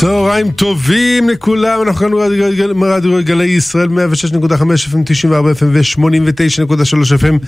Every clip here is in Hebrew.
צהריים טובים לכולם, אנחנו כאן מרדיו גלי ישראל 106.5 FM, 94 FM ו-89.3 FM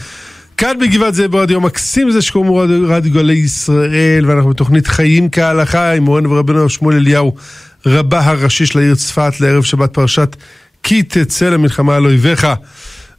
כאן בגבעת זאב ברדיו מקסים זה שקוראים רדיו, רדיו גלי ישראל ואנחנו בתוכנית חיים כהלכה עם מורנו ורבנו הרב שמואל אליהו רבה הראשי של העיר צפת לערב שבת פרשת כי תצא למלחמה על אויביך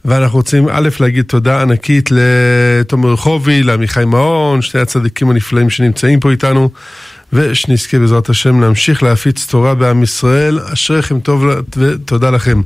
ואנחנו רוצים א' להגיד תודה ענקית לתומר רחובי, לעמיחי מעון, שני הצדיקים הנפלאים שנמצאים פה איתנו ושנזכה בעזרת השם להמשיך להפיץ תורה בעם ישראל. אשריכם טוב ותודה לכם.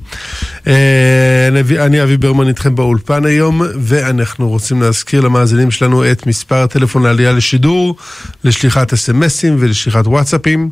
אה, אני אבי ברמן איתכם באולפן היום, ואנחנו רוצים להזכיר למאזינים שלנו את מספר הטלפון לעלייה לשידור, לשליחת אסמסים ולשליחת וואטסאפים.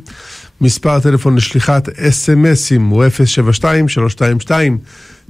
מספר הטלפון לשליחת אסמסים הוא 072 322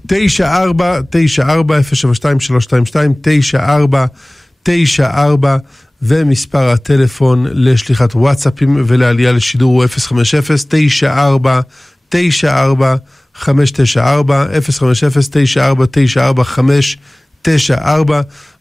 94 94 072 322 94 94 ומספר הטלפון לשליחת וואטסאפים ולעלייה לשידור הוא 050-94-94-594, 050-94-94-594,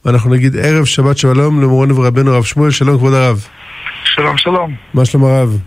ואנחנו נגיד ערב שבת שלום למורנו ורבנו הרב שמואל, שלום כבוד הרב. שלום שלום. מה שלום הרב?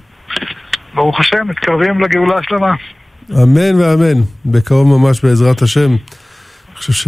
ברוך השם, מתקרבים לגאולה השלמה. אמן ואמן, בקרוב ממש בעזרת השם. אני חושב ש...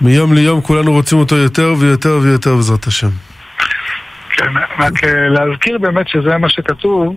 מיום ליום כולנו רוצים אותו יותר ויותר ויותר בעזרת השם. כן, רק אה, להזכיר באמת שזה מה שכתוב,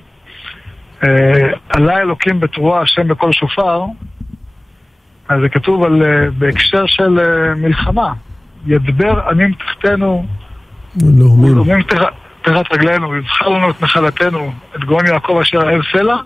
אה, עלה אלוקים בתרועה השם בקול שופר, אז זה כתוב על, אה, בהקשר של מלחמה. ידבר עמים תחתנו, ולאומים תחת רגלינו, יבחר לנו את נחלתנו, את גאון יעקב אשר האב סלע.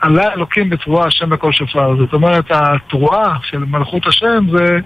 עלה אלוקים בתרועה השם בקול שופר. זאת אומרת, התרועה של מלכות השם זה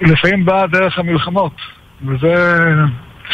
לפעמים באה דרך המלחמות, וזה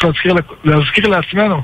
צריך להזכיר, להזכיר לעצמנו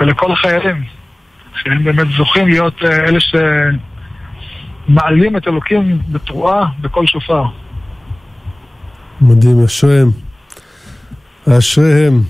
ולכל החיילים, שהם באמת זוכים להיות אה, אלה שמעלים את אלוקים בתרועה בכל שופר. מדהים, אשריהם. אשריהם.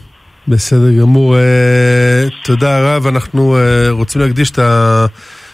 בסדר גמור. Uh, תודה רב. אנחנו uh, רוצים להקדיש את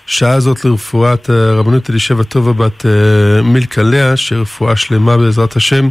השעה הזאת לרפואת הרבנית אלישבע טובה בת uh, מילקה לאה, שרפואה שלמה בעזרת השם.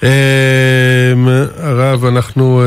Uh, הרב, אנחנו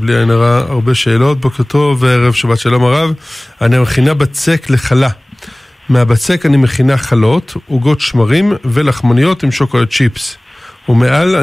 בלי עין הרע הרבה שאלות. בוקר טוב, ערב שבת שלום הרב. אני מכינה בצק לחלה. מהבצק אני מכינה חלות, עוגות שמרים ולחמניות עם שוקולד צ'יפס. ומעל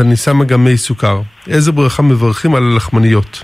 אני שמה גם מי סוכר. איזה ברכה מברכים על הלחמניות?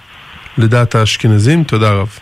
לדעת האשכנזים, תודה רב.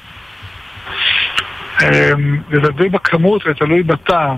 אמ, זה תלוי בכמות ותלוי בטעם.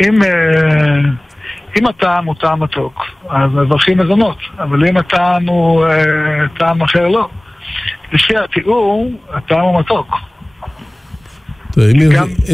אם, אה, אם הטעם הוא טעם מתוק, אז מברכים מזונות, אבל אם הטעם הוא אה, טעם אחר לא. לפי התיאור, הטעם הוא מתוק.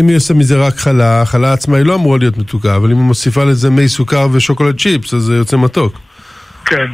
אם היא עושה מזה רק חלה, החלה עצמה היא לא אמורה להיות מתוקה, אבל אם היא מוסיפה לזה מי סוכר ושוקולד צ'יפס, אז זה יוצא מתוק. כן.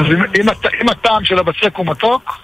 אז אם, אם, אם הטעם של הבצק הוא מתוק,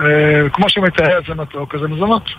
אה, כמו שמתאר זה מתוק, אז זה מזונות.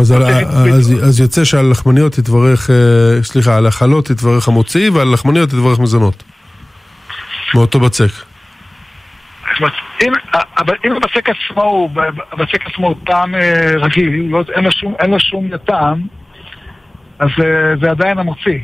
אז, אז, אז יוצא שעל לחמניות תתברך, אה, סליחה, על החלות תתברך המוציא ועל לחמניות תתברך מזונות. מאותו בצק. אם, אבל אם הבצק עצמו הוא, הבצק עצמו הוא טעם אה, רגיל, לא, אין, לו שום, אין לו שום טעם, אז אה, זה עדיין המוציא.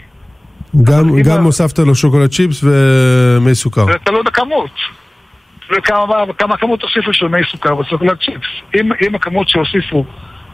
גם, גם הוספת לו שוקולד צ'יפס ומי סוכר. זה תלוי בכמות. וכמה כמה כמות הוסיפו של מי סוכר ושוקולד צ'יפס. אם, אם הכמות שהוסיפו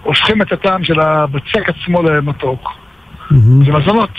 הופכים את הטעם של הבצק עצמו למתוק, mm-hmm. זה מזונות.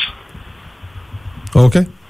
אוקיי. Okay.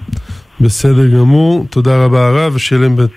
בסדר גמור, תודה רבה הרב,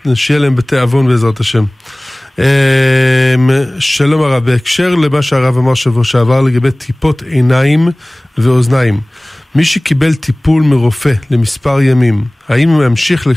ושיהיה להם בתיאבון בעזרת השם. אמ, שלום הרב, בהקשר למה שהרב אמר שבוע שעבר לגבי טיפות עיניים ואוזניים, מי שקיבל טיפול מרופא למספר ימים, האם הוא ימשיך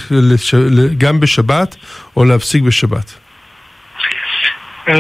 גם בשבת או להפסיק בשבת? אמ,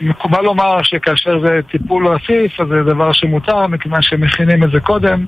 מקובל לומר שכאשר זה טיפול רציף, אז זה דבר שמותר, מכיוון שמכינים את זה קודם.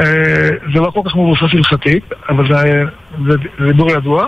אה, זה לא כל כך מבוסס הלכתית, אבל זה, זה, זה דיבור ידוע.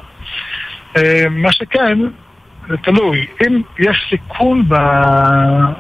אה, מה שכן, זה תלוי. אם יש סיכון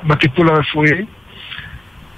בטיפול הרפואי,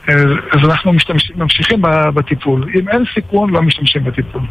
אז אנחנו משתמש, ממשיכים בטיפול. אם אין סיכון, לא משתמשים בטיפול.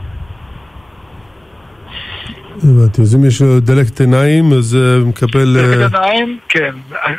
הבנתי, אז אם יש לו דלקת עיניים, אז מקבל... דלקת עיניים, כן.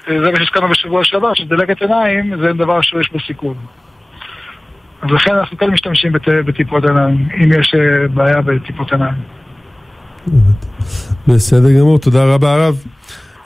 זה מה שהזכרנו בשבוע שעבר, שדלקת עיניים זה דבר שיש בו סיכון. אז לכן אנחנו כן משתמשים בטיפות עיניים, אם יש אה, בעיה בטיפות עיניים. בסדר גמור, תודה רבה הרב.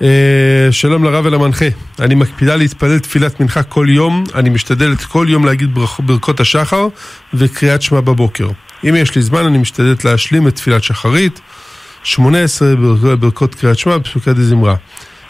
אה, שלום לרב ולמנחה, אני מקפידה להתפלל תפילת מנחה כל יום, אני משתדלת כל יום להגיד ברכות השחר וקריאת שמע בבוקר. אם יש לי זמן אני משתדלת להשלים את תפילת שחרית, 18 ברכות קריאת שמע בפסוקי דזמרה.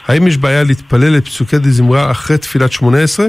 האם יש בעיה להתפלל את פסוקי דזמרה אחרי תפילת 18?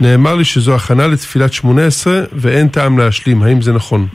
נאמר לי שזו הכנה לתפילת 18 ואין טעם להשלים, האם זה נכון?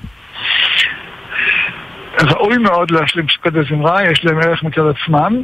ראוי מאוד להשלים פסוקי דזמרה, יש להם ערך מצד עצמם,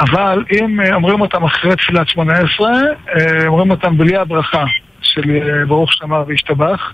אבל אם אה, אומרים אותם אחרי תפילת 18, אה, אומרים אותם בלי הברכה של אה, ברוך שמר וישתבח.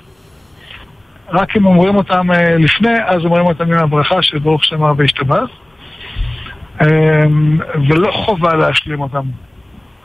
רק אם אומרים אותם לפני, אז אומרים אותם עם הברכה של ברוך שמר וישתבח. ולא חובה להשלים אותם.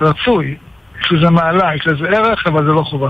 רצוי. יש לזה מעלה, יש לזה ערך, אבל זה לא חובה.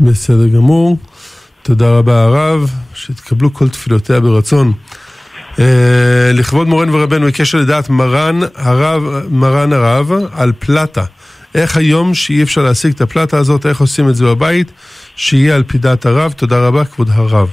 בסדר גמור. תודה רבה הרב, שתקבלו כל תפילותיה ברצון. אה, לכבוד מורנו ורבנו, בקשר לדעת מרן הרב, מרן הרב על פלטה. איך היום שאי אפשר להשיג את הפלטה הזאת, איך עושים את זה בבית, שיהיה על פי דעת הרב. תודה רבה, כבוד הרב.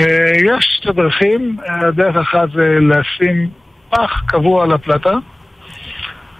אה, יש שתי דרכים, הדרך אחת זה לשים פח קבוע על הפלטה,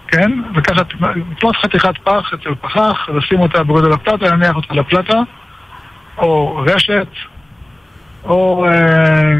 כן? לקחת, לקנות חתיכת פח אצל פחח, לשים אותה בגודל הפלטה, להניח אותה לפלטה, או רשת, או אה,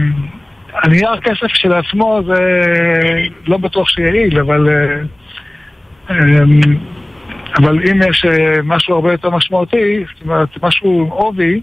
הנייר כסף שלעצמו זה לא בטוח שיעיל, אבל, אה, אמ, אבל אם יש אה, משהו הרבה יותר משמעותי, זאת אומרת, משהו עובי,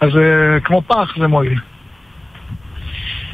אז אה, כמו פח זה מועיל.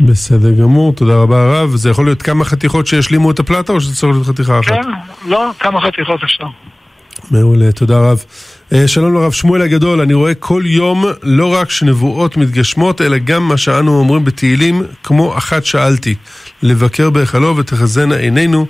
בסדר גמור, תודה רבה הרב. זה יכול להיות כמה חתיכות שישלימו את הפלטה או שזה צריך להיות חתיכה אחת? כן, לא, כמה חתיכות אפשר. מעולה, תודה רב. אה, שלום לרב שמואל הגדול, אני רואה כל יום לא רק שנבואות מתגשמות, אלא גם מה שאנו אומרים בתהילים, כמו אחת שאלתי, לבקר בהיכלו ותחזינה עינינו,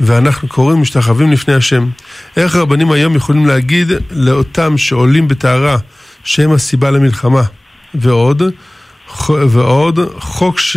ואנחנו קוראים משתחווים לפני השם. איך רבנים היום יכולים להגיד לאותם שעולים בטהרה שהם הסיבה למלחמה? ועוד, ועוד, חוק ש...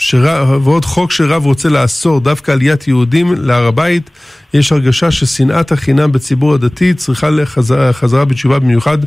שרב, ועוד חוק שרב רוצה לאסור דווקא עליית יהודים להר הבית, יש הרגשה ששנאת החינם בציבור הדתי צריכה לחזרה בתשובה במיוחד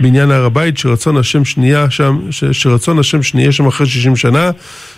בעניין הר הבית, שרצון השם שנייה שם, ש, שרצון השם שנהיה שם אחרי 60 שנה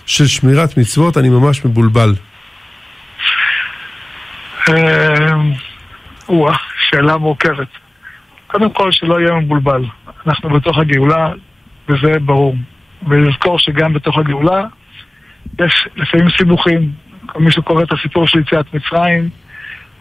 של שמירת מצוות, אני ממש מבולבל. או שאלה מורכבת. קודם כל שלא יהיה מבולבל. אנחנו בתוך הגאולה, וזה ברור. ולזכור שגם בתוך הגאולה יש לפעמים סיבוכים. מי שקורא את הסיפור של יציאת מצרים,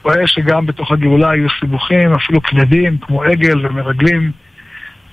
רואה שגם בתוך הגאולה היו סיבוכים, אפילו כבדים, כמו עגל ומרגלים,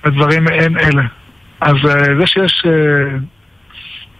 ודברים מעין אלה. אז אה, זה שיש אה,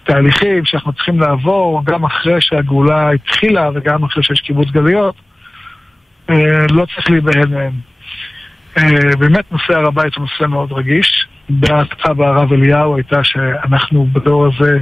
תהליכים שאנחנו צריכים לעבור, גם אחרי שהגאולה התחילה וגם אחרי שיש קיבוץ גלויות, אה, לא צריך להיבהל מהם. באמת נושא הר הבית הוא נושא מאוד רגיש. דעת אבא הרב אליהו הייתה שאנחנו בדור הזה,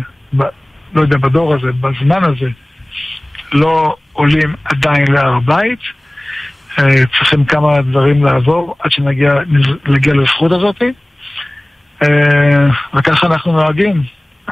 לא יודע, בדור הזה, בזמן הזה, לא עולים עדיין להר הבית. אה, צריכים כמה דברים לעבור עד שנגיע לזכות הזאת. אה, וככה אנחנו נוהגים.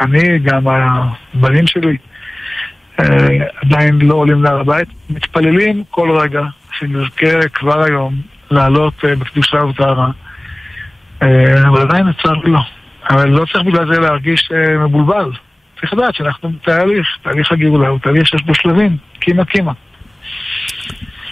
אני, גם הבנים שלי, אה, עדיין לא עולים להר הבית. מתפללים כל רגע שנזכה כבר היום לעלות בקדושה ובטהרה. אבל עדיין לצערי לא. אבל לא צריך בגלל זה להרגיש מבולבל. צריך לדעת שאנחנו בתהליך, תהליך הגאולה הוא תהליך שיש בו שלבים, קימה קימה.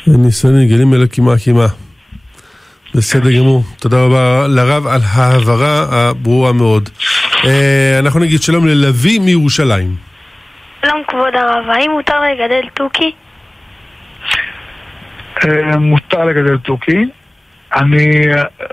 ניסיון נגלים אלה קימה קימה. בסדר גמור. תודה רבה לרב על ההעברה הברורה מאוד. אה, אנחנו נגיד שלום ללוי מירושלים. שלום כבוד הרב, האם מותר לגדל תוכי? אה, מותר לגדל תוכי. אני,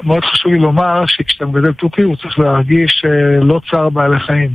מאוד חשוב לי לומר שכשאתה מגדל תוכי הוא צריך להרגיש אה, לא צער בעלי חיים.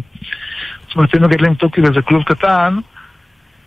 זאת אומרת, אם מגדלים תוכי וזה כלוב קטן,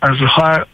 אז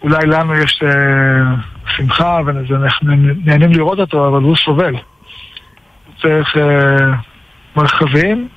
אולי לנו יש אה, שמחה ואנחנו נהנים לראות אותו, אבל הוא סובל. צריך אה, מרחבים,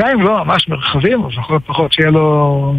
גם אם לא ממש מרחבים, אז יכול פחות שיהיה לו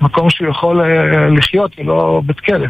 מקום שהוא יכול אה, לחיות ולא בית כלא.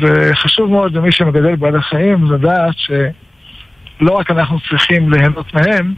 וחשוב מאוד למי שמגדל בעלי חיים לדעת שלא רק אנחנו צריכים ליהנות מהם,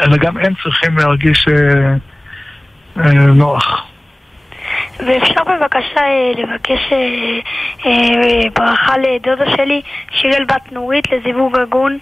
אלא גם הם צריכים להרגיש אה, אה, נוח. ואפשר בבקשה אה, לבקש ברכה לדודה שלי, שיראל בת נורית, לזיווג הגון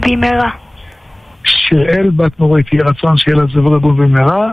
במהרה. שיראל בת נורית, יהיה רצון שיהיה לה זיווג הגון במהרה,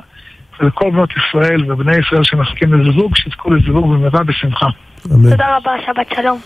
ולכל בנות ישראל ובני ישראל שמחכים לזיווג, שיזכו לזיווג במהרה בשמחה. אמן. תודה רבה, שבת שלום.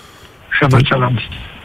שבת שלום.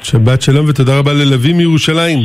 שבת שלום ותודה רבה ללוי מירושלים.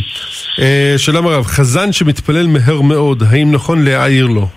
אה, שלום הרב, חזן שמתפלל מהר מאוד, האם נכון להעיר לו?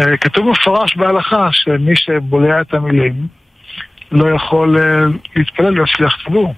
אה, כתוב מפורש בהלכה שמי שבולע את המילים לא יכול אה, להתפלל להיות שליח ציבור.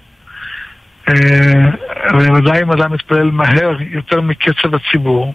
ובוודאי אם אדם מתפלל מהר יותר מקצב הציבור,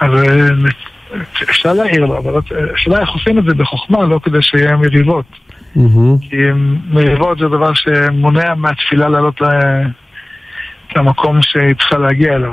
אז אה, אפשר להעיר לו, אבל השאלה איך עושים את זה בחוכמה, לא כדי שיהיה מריבות. מהמם. כי מריבות זה דבר שמונע מהתפילה לעלות למקום שהיא צריכה להגיע אליו.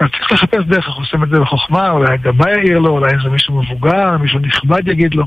אז צריך לחפש דרך איך עושים את זה בחוכמה, אולי הגבאי יעיר לו, אולי איזה מישהו מבוגר, מישהו נכבד יגיד לו.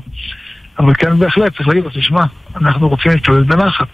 אבל כן, בהחלט, צריך להגיד לו, תשמע, אנחנו רוצים להתפלל בנחת.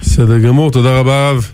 בסדר גמור, תודה רבה הרב.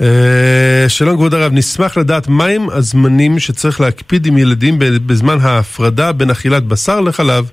אה, שלום כבוד הרב, נשמח לדעת מהם הזמנים שצריך להקפיד עם ילדים בזמן ההפרדה בין אכילת בשר לחלב,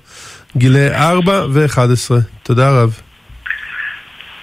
גילי 4 ו-11. תודה רב.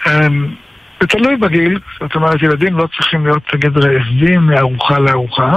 אמ, זה תלוי בגיל, זאת אומרת, ילדים לא צריכים להיות נגיד רעבים מארוחה לארוחה,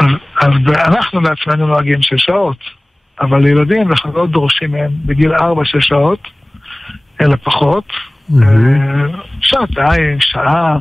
אז, אז אנחנו לעצמנו נוהגים שש שעות, אבל ילדים אנחנו לא דורשים מהם בגיל ארבע-שש שעות, אלא פחות. אה, שעתיים, שעה,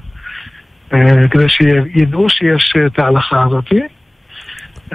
אה, כדי שידעו שיש אה, את ההלכה הזאת.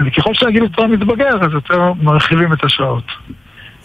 וככל שהגיל יותר מתבגר, אז יותר מרחיבים את השעות.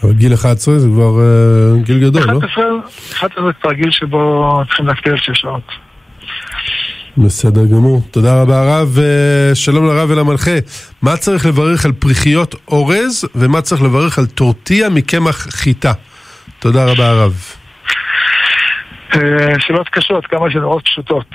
אבל גיל 11 זה כבר אה, גיל גדול, לא? 11 11 זה כבר גיל שבו צריכים על שש שעות. בסדר גמור. תודה רבה הרב, אה, שלום לרב ולמנחה. מה צריך לברך על פריחיות אורז ומה צריך לברך על טורטיה מקמח חיטה? תודה רבה הרב. אה, שאלות קשות, כמה שנראות פשוטות.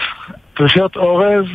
פריחיות אורז,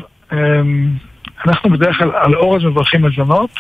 אנחנו בדרך כלל על אורז מברכים מזונות,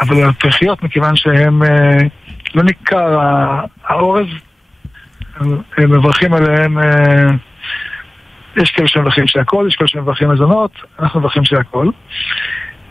אבל על פריחיות, מכיוון שהם אה, לא ניכר האורז, הם מברכים עליהם, אה, יש כאלה שמברכים שהכל, יש כאלה שמברכים מזונות, אנחנו מברכים שהכל.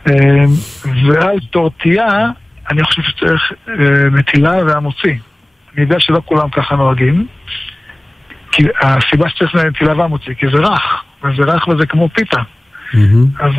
אה, ועל טורטיה, אני חושב שצריך נטילה והמוציא. אני יודע שלא כולם ככה נוהגים. כי הסיבה שצריך נטילה והמוציא, כי זה רך, וזה רך וזה כמו פיתה. מהמם. אז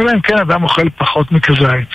אלא אם כן אדם אוכל פחות מכזית.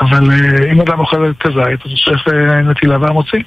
אבל אה, אם אדם אוכל כזית, אז הוא צריך אה, נטילה והמוציא.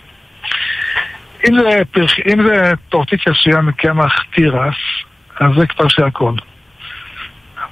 אם זה, פרח... אם זה טורטית שעשויה מקמח תירס, אז זה כבר שהכל.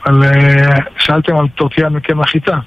אבל אה, שאלתם על טורטיה מקמח חיטה,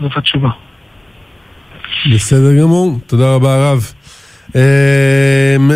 זאת התשובה. בסדר גמור, תודה רבה הרב.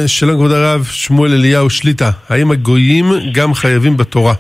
שלום כבוד הרב, שמואל אליהו שליטה, האם הגויים גם חייבים בתורה?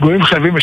גויים חייבים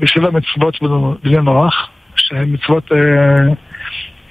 בשבע מצוות- בני נוח, שהן מצוות, אה,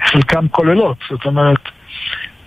חלקן כוללות, זאת אומרת,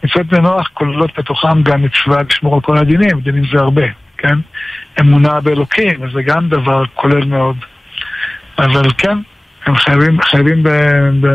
מצוות בני נוח כוללות בתוכן גם מצווה לשמור על כל הדינים, דינים זה הרבה, כן? אמונה באלוקים, וזה גם דבר כולל מאוד. אבל כן, הם חייבים, חייבים ב, ב,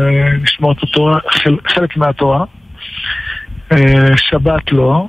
לשמור את התורה, חל, חלק מהתורה. אה, שבת לא,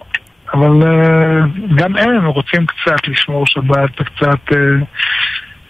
אבל אה, גם הם רוצים קצת לשמור שבת, קצת אה,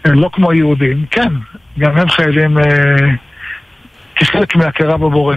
לא כמו יהודים. כן, גם הם חייבים אה, כחלק מהכרה בבורא.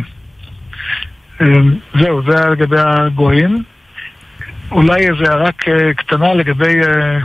אה, זהו, זה היה לגבי הגויים. אולי איזה הערה קטנה לגבי אה,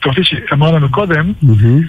תורתי שאמרנו מקודם, מהמם,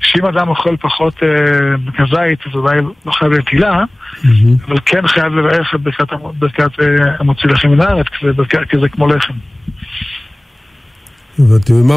שאם אדם אוכל פחות אה, כזית, אז אולי לא חייב נטילה, מהמם. אבל כן חייב לברך את ברכת, אה, המוציא לחם מן הארץ, כי זה כמו לחם. הבנתי, ומה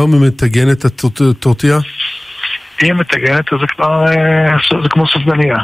הוא מטגן את הטורטיה? היא מטגנת, זה כבר, אה, זה כמו סופגניה.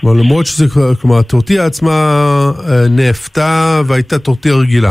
כלומר, למרות שזה, כבר- כלומר, הטורטיה עצמה אה, נאפתה והייתה טורטיה רגילה.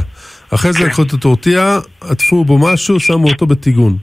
אחרי זה לקחו את הטורטיה, עטפו בו משהו, שמו אותו בטיגון.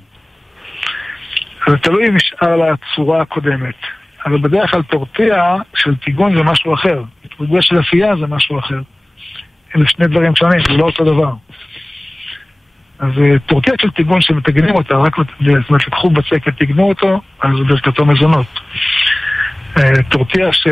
זה תלוי אם נשאר לצורה הקודמת. אבל בדרך כלל טורטיה של טיגון זה משהו אחר. טורטיה של אפייה זה משהו אחר. אלה שני דברים שונים, זה לא אותו דבר. אז אה, טורטיה של טיגון שמטגנים אותה, רק זאת אומרת, לקחו בצק וטיגנו אותו, אז ברכתו מזונות. אה, טורטיה ש...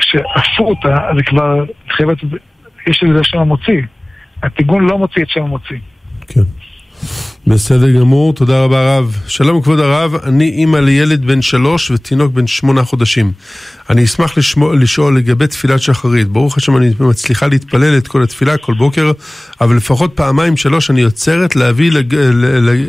שעשו אותה, זה כבר חייבת, יש לזה שם המוציא. הטיגון לא מוציא את שם המוציא. כן. בסדר גמור, תודה רבה הרב. שלום כבוד הרב, אני אימא לילד בן שלוש ותינוק בן שמונה חודשים. אני אשמח לשמו, לשאול לגבי תפילת שחרית. ברוך השם אני מצליחה להתפלל את כל התפילה כל בוקר, אבל לפחות פעמיים שלוש אני עוצרת להביא לג,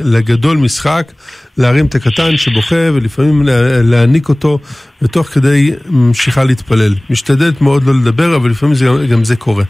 לגדול משחק, להרים את הקטן שבוכה ולפעמים להעניק אותו, ותוך כדי ממשיכה להתפלל. משתדלת מאוד לא לדבר, אבל לפעמים זה, גם זה קורה.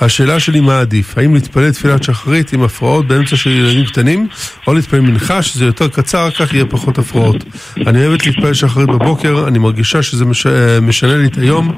השאלה שלי מה עדיף, האם להתפלל תפילת שחרית עם הפרעות באמצע של ילדים קטנים, או להתפלל מנחה שזה יותר קצר, כך יהיה פחות הפרעות. אני אוהבת להתפלל שחרית בבוקר, אני מרגישה שזה מש... משנה לי את היום,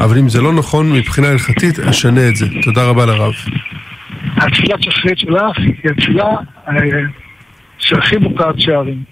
אבל אם זה לא נכון מבחינה הלכתית, אשנה את זה. תודה רבה לרב. התפילת שחרית שלך היא התפילה אה, שהכי מוכרת שערים.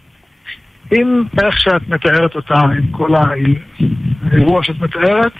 אם איך שאת מתארת אותה, עם כל האירוע שאת מתארת,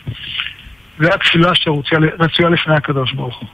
זה התפילה שרצויה לפני הקדוש ברוך הוא.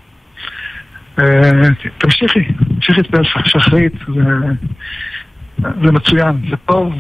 אה, תמשיכי, תמשיכי להתפלל שחרית, זה מצוין, זה טוב,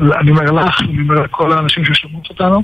אני אומר לך, אני אומר לכל האנשים ששומעות אותנו,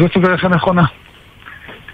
זאת הדרך הנכונה.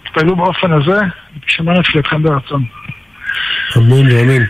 תתפעלו באופן הזה, ותשמענו תפילתכם ברצון. אמן ואמן.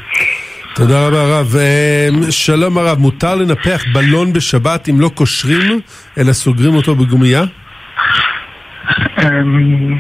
תודה רבה הרב. אה, שלום הרב, מותר לנפח בלון בשבת אם לא קושרים, אלא סוגרים אותו בגומייה? אמ,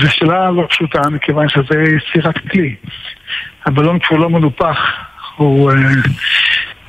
זו שאלה לא פשוטה, מכיוון שזה יצירת כלי. הבלון כשהוא לא מנופח, הוא, אה,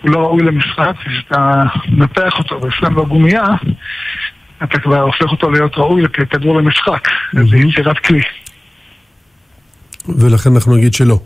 הוא לא ראוי למשחק, כשאתה מנפח אותו ושם לו גומייה, אתה כבר הופך אותו להיות ראוי ככדור למשחק. זה יצירת כלי. ולכן אנחנו נגיד שלא.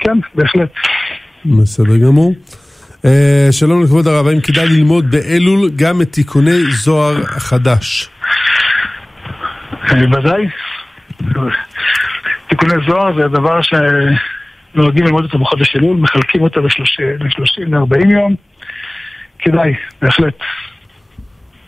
כן, בהחלט. בסדר גמור. Uh, שלום לכבוד הרב, האם כדאי ללמוד באלול גם את תיקוני זוהר החדש? ודאי. תיקוני זוהר זה דבר שנוהגים ללמוד אותו בחודש אלול, מחלקים אותו ל-30, ל-40 יום. כדאי, בהחלט.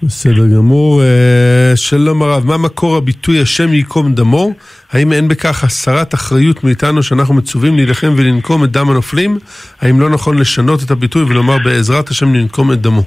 בסדר גמור. אה, שלום הרב, מה מקור הביטוי השם ייקום דמו? האם אין בכך הסרת אחריות מאיתנו שאנחנו מצווים להילחם ולנקום את דם הנופלים? האם לא נכון לשנות את הביטוי ולומר בעזרת השם לנקום את דמו?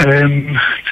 אמ,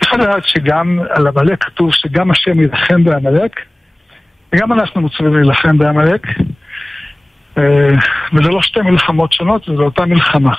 צריך לדעת שגם על עמלק כתוב שגם השם יילחם בעמלק, וגם אנחנו מצווים להילחם בעמלק. אה, וזה לא שתי מלחמות שונות, זו אותה מלחמה.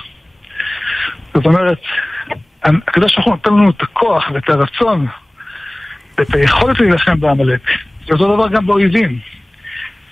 זאת אומרת, הקדוש ברוך הוא נותן לנו את הכוח ואת הרצון ואת היכולת להילחם בעמלק. זה אותו דבר גם באויבים.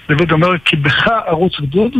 דוד אומר, כי בך ערוץ גדוד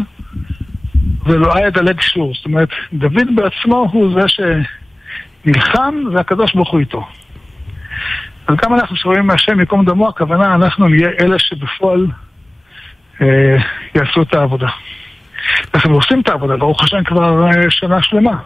ולא ידלג שור. זאת אומרת, דוד בעצמו הוא זה שנלחם והקדוש ברוך הוא איתו. אז גם אנחנו שרואים מהשם יקום דמו, הכוונה אנחנו נהיה אלה שבפועל יעשו את העבודה. אנחנו עושים את העבודה, ברוך השם כבר אה, שנה שלמה.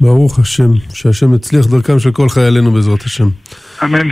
ברוך השם, שהשם יצליח דרכם של כל חיילינו בעזרת השם. אמן.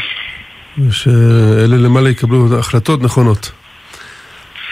ושאלה למעלה יקבלו החלטות נכונות.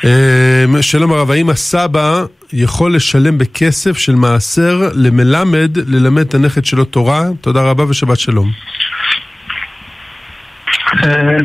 אה, שלום הרב, האם הסבא יכול לשלם בכסף של מעשר למלמד ללמד את הנכד שלו תורה? תודה רבה ושבת שלום. אה,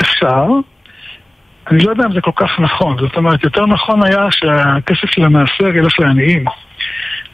אפשר. אני לא יודע אם זה כל כך נכון. זאת אומרת, יותר נכון היה שהכסף של המעשר ילך לעניים.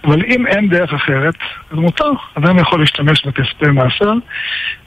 אבל אם אין דרך אחרת, אז מותר, אדם יכול להשתמש בכספי מעשר,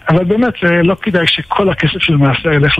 אבל באמת לא כדאי שכל הכסף של מעשר ילך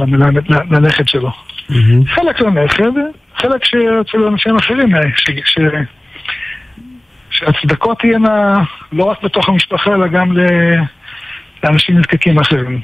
לנכד שלו. Mm-hmm. חלק לנכד, חלק שיוצא לאנשים אחרים, אה, ש... ש... שהצדקות תהיינה לא רק בתוך המשפחה, אלא גם לאנשים נזקקים אחרים.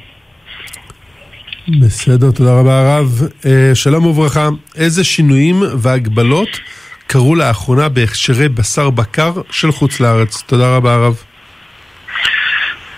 בסדר, תודה רבה הרב. אה, שלום וברכה, איזה שינויים והגבלות קרו לאחרונה בהכשרי בשר בקר של חוץ לארץ. תודה רבה הרב.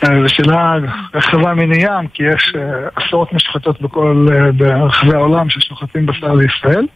אה, זו שאלה רחבה מני ים, כי יש אה, עשרות משחטות בכל, ברחבי העולם ששוחטים בשר לישראל.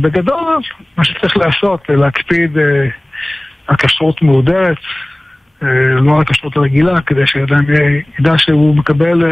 בגדול, מה שצריך לעשות, להקפיד על כשרות מהודרת, לא על הכשרות הרגילה, כדי שאדם ידע שהוא מקבל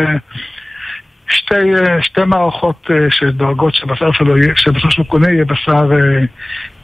שתי, אה, שתי מערכות אה, שדואגות שהבשר שלו, שהבשר שלו קונה יהיה בשר אה,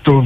טוב.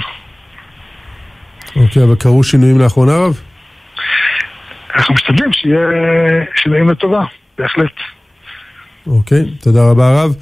אוקיי, אבל קרו שינויים לאחרונה רב? אנחנו משתדלים שיהיה שינויים לטובה, בהחלט. אוקיי, תודה רבה הרב.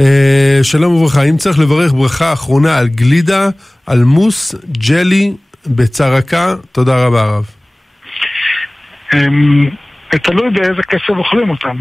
אה, שלום וברכה, אם צריך לברך ברכה אחרונה על גלידה, על מוס, ג'לי, בצרקה, תודה רבה הרב. אמ, תלוי באיזה כסף אוכלים אותם.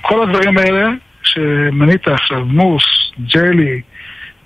כל הדברים האלה שמנית עכשיו, מוס, ג'לי,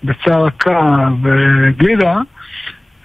ביצה רכה וגלידה,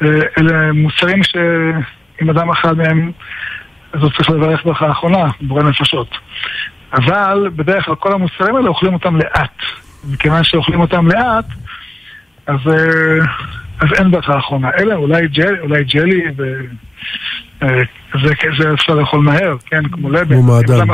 אה, אלה מוצרים שאם אדם אכל מהם, אז הוא צריך לברך ברכה האחרונה, בורא נפשות. אבל בדרך כלל כל המוצרים האלה אוכלים אותם לאט. מכיוון שאוכלים אותם לאט, אז, אה, אז אין ברכה האחרונה. אלא אולי, ג'ל, אולי ג'לי, וזה זה אפשר לאכול מהר, כן, כמו לבן. כמו מעדן.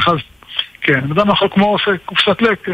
כן, אם אדם אכל כמו קופסת לק,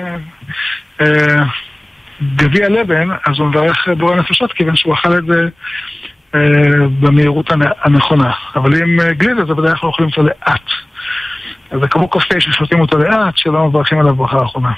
אה, גביע לבן, אז הוא מברך בורא נפשות, כיוון שהוא אכל את זה אה, במהירות הנכונה. אבל אם גלידה זה בדרך כלל אוכלים אותו לאט. אז זה כמו תה ששותים אותו לאט, שלא מברכים עליו ברכה האחרונה.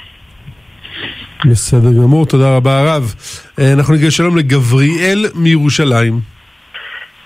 בסדר גמור, תודה רבה הרב. אה, אנחנו נגיד שלום לגבריאל מירושלים.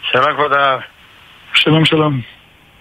שלום כבוד הרב. שלום שלום.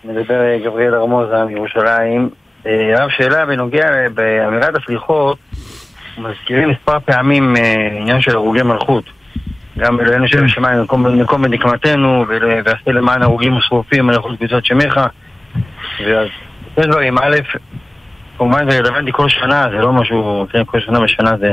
מדבר אה, גבריאל ארמוזה מירושלים. אה, הרב, שאלה בנוגע באמירת הסליחות, מזכירים מספר פעמים עניין של הרוגי מלכות. גם אלוהינו של השמיים, מקום בנקמתנו, ועשה למען הרוגים ושרופים, מלכות קבוצות שמך. ואז שני דברים, א', כמובן זה רלוונטי כל שנה, זה לא משהו, כן, כל שנה בשנה זה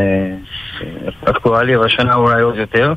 אקטואלי, אבל שנה אולי עוד יותר.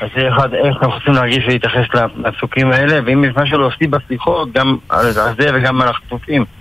אז זה אחד, איך אנחנו רוצים להרגיש ולהתייחס לפסוקים האלה, ואם יש משהו להוסיף בסליחות, גם על זה וגם על החטופים, אה,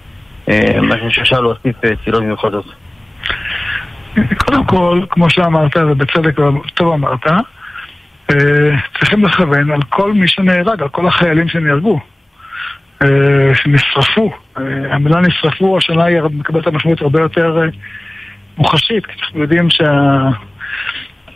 משהו שאפשר להוסיף אה, מיוחדות. קודם כל, כמו שאמרת, ובצדק טוב אמרת, אה, צריכים לכוון על כל מי שנהרג, על כל החיילים שנהרגו. אה, שנשרפו. אה, המילה נשרפו השנה היא מקבלת המשמעות הרבה יותר אה, מוחשית, כי אנחנו יודעים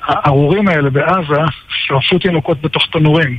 שהארורים האלה בעזה שרפו תינוקות בתוך תנורים,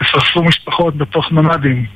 ושרפו משפחות בתוך ממ"דים.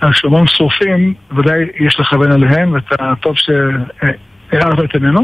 אז כשאומרים שרופים, ודאי יש לכוון עליהם, ואתה טוב שהערת את עינינו.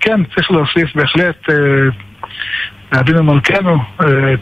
כן, צריך להוסיף בהחלט לאבינו מלכנו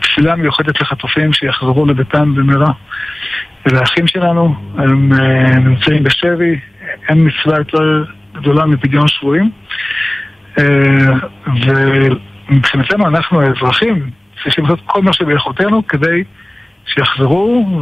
תפילה מיוחדת לחטופים שיחזרו לביתם במהרה. והאחים שלנו, הם uh, נמצאים בשבי, אין מצווה יותר גדולה מפדיון שבויים. ומבחינתנו אנחנו האזרחים צריכים לעשות כל מה שביכולתנו כדי שיחזרו,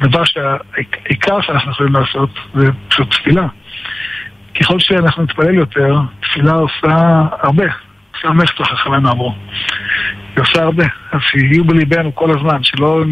והדבר שהעיקר שאנחנו יכולים לעשות זה פשוט תפילה. ככל שאנחנו נתפלל יותר, תפילה עושה הרבה, עושה מסר חכמינו אמרו. היא עושה הרבה, אז שיהיו בליבנו כל הזמן, שלא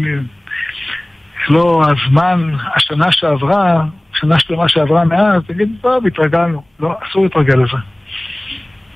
לא הזמן, השנה שעברה, שנה שלמה שעברה מאז, תגיד, טוב, התרגלנו. לא, אסור להתרגל לזה.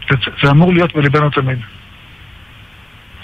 זה, זה אמור להיות בליבנו תמיד.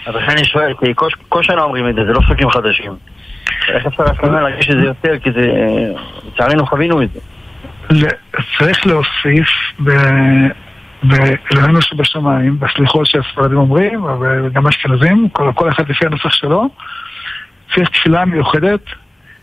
אז לכן אני שואל, כי כל, כל שנה אומרים את זה, זה לא פסוקים חדשים. איך אפשר להרגיש את זה יותר, כי זה, לצערנו חווינו את זה. צריך להוסיף באלוהינו שבשמיים, בסליחות שהספרדים אומרים, וגם אשכנזים, כל, כל אחד לפי הנוסח שלו, צריך תפילה מיוחדת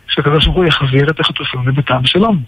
שהקדוש ברוך הוא יחזיר את החטופים לביתם בשלום.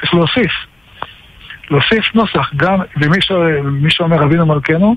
צריך להוסיף. להוסיף נוסח, גם, ומי שאומר אבינו מלכנו,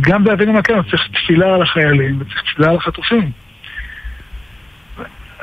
גם באבינו מלכנו צריך תפילה על החיילים וצריך תפילה על החטופים.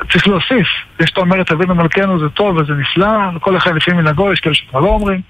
צריך להוסיף. זה שאתה אומר את אבינו מלכנו זה טוב וזה נפלא, כל אחד לפי מנהגו, יש כאלה שכבר לא אומרים,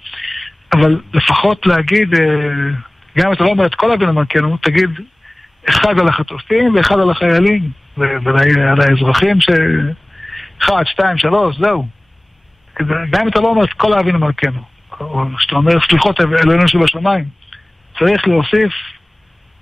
אבל לפחות להגיד, אה, גם אם אתה לא אומר את כל אבינו מלכנו, תגיד אחד על החטופים ואחד על החיילים, ועל האזרחים ש... אחד, שתיים, שלוש, זהו. גם אם אתה לא אומר את כל האבינו מלכנו, או שאתה אומר סליחות אלוהינו שבשמיים, צריך להוסיף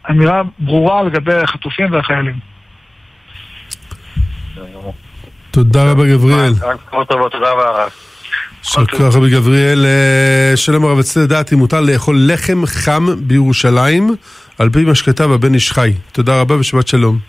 אמירה ברורה לגבי החטופים והחיילים. תודה רבה גבריאל. תודה רבה הרב. יישר כוח רבי גבריאל. אה, שלום הרב, רציתי לדעת אם מותר לאכול לחם חם בירושלים, על פי מה שכתב הבן איש חי. תודה רבה ושבת שלום.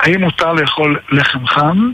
האם מותר לאכול לחם חם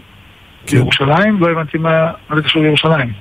כן. בירושלים? לא הבנתי מה זה קשור לירושלים.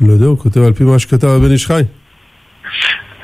לא יודע, הוא כותב על פי מה שכתב הבן איש חי.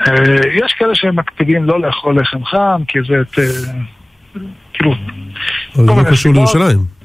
אה, יש כאלה שמקפידים לא לאכול לחם חם, כי זה את... אה, כאילו... אבל זה לא קשור לירושלים.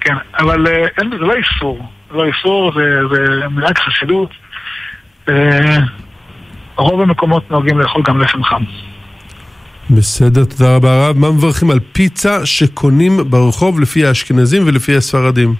כן, אבל זה לא איסור. לא איסור, זה מנהג חסידות. רוב המקומות נוהגים לאכול גם לחם חם. בסדר, תודה רבה הרב. מה מברכים על פיצה שקונים ברחוב לפי האשכנזים ולפי הספרדים?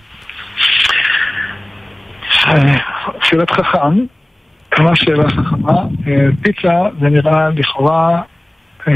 שאלת חכם, כמה שאלה חכמה. אה, פיצה זה נראה לכאורה אה,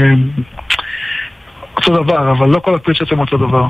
אותו דבר, אבל לא כל הפיצות הן אותו דבר.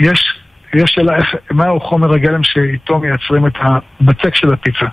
יש ויש שאלה איך, מהו חומר הגלם שאיתו מייצרים את הבצק של הפיצה.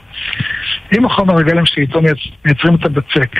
אם החומר הגלם שאיתו מייצרים את הבצק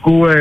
הוא אה,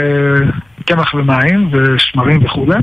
קמח ומים ושמרים וכולי,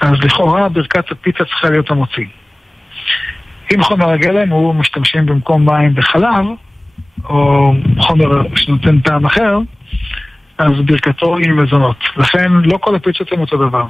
אז לכאורה ברכת הפיצה צריכה להיות המוציא. אם חומר הגלם הוא משתמשים במקום מים בחלב, או חומר שנותן טעם אחר, אז ברכתו היא מזונות. לכן לא כל הפיצות הן אותו דבר.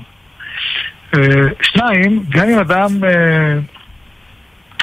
אה, שניים, גם אם אדם אה,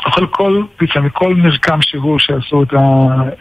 אוכל כל פיצה מכל מרקם שהוא שעשו את, ה,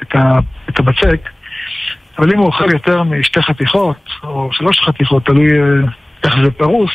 את, ה, את הבצק, אבל אם הוא אוכל יותר משתי חתיכות, או שלוש חתיכות, תלוי אה, איך זה פרוס,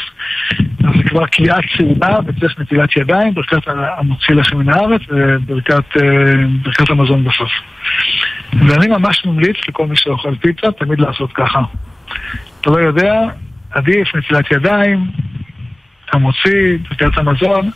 אז זה כבר קליעה צעירה וצריך נטילת ידיים, ברכת המוציא לחם מן הארץ וברכת המזון בסוף. ואני ממש ממליץ לכל מי שאוכל פיצה תמיד לעשות ככה. אתה לא יודע, עדיף נטילת ידיים, אתה מוציא, ברכת המזון.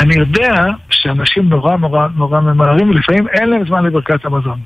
אני יודע שאנשים נורא נורא נורא ממהרים ולפעמים אין להם זמן לברכת המזון.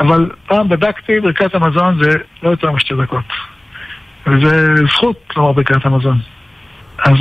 אבל פעם בדקתי, ברכת המזון זה לא יותר משתי דקות. וזה זכות לומר ברכת המזון. אז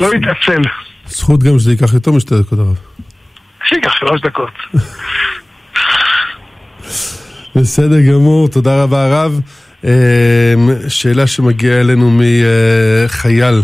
לא להתעצל. זכות גם שזה ייקח יותר משתי דקות הרב. שייקח שלוש דקות. בסדר גמור, תודה רבה הרב. שאלה שמגיעה אלינו מחייל.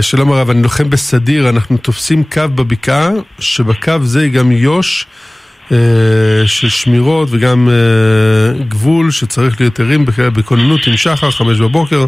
שלום הרב, אני לוחם בסדיר, אנחנו תופסים קו בבקעה, שבקו זה גם יו"ש של שמירות וגם גבול שצריך להיות ערים בכוננות עם שחר, חמש בבוקר.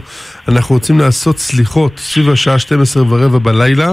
אנחנו רוצים לעשות סליחות סביב השעה 12 ורבע בלילה,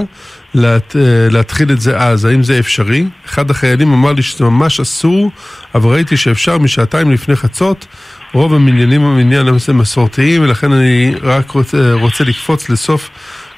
להת, להתחיל את זה אז. האם זה אפשרי? אחד החיילים אמר לי שזה ממש אסור, אבל ראיתי שאפשר משעתיים לפני חצות. רוב המניינים המניין הם מסורתיים, ולכן אני רק רוצה, רוצה לקפוץ לסוף,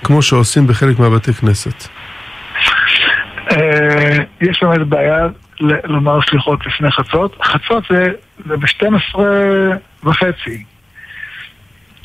כמו שעושים בחלק מהבתי כנסת. יש באמת בעיה לומר סליחות לפני חצות. חצות זה, זה ב-12 וחצי.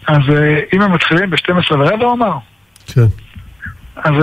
אז אם הם מתחילים ב-12 ורבע, הוא אמר. כן. אז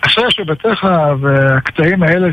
אשרי שבתיך והקטעים האלה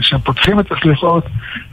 שהם פותחים את הסליחות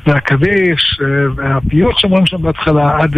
והקדיש והפיוט שאומרים שם בהתחלה עד,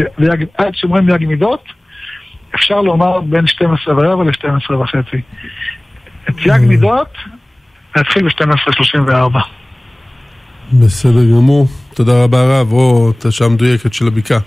עד שאומרים יג מידות אפשר לומר בין 12 ורבע ל-12 וחצי. את יג מידות להתחיל ב-12.34. בסדר גמור, תודה רבה הרב, או את השעה המדויקת של הבקעה,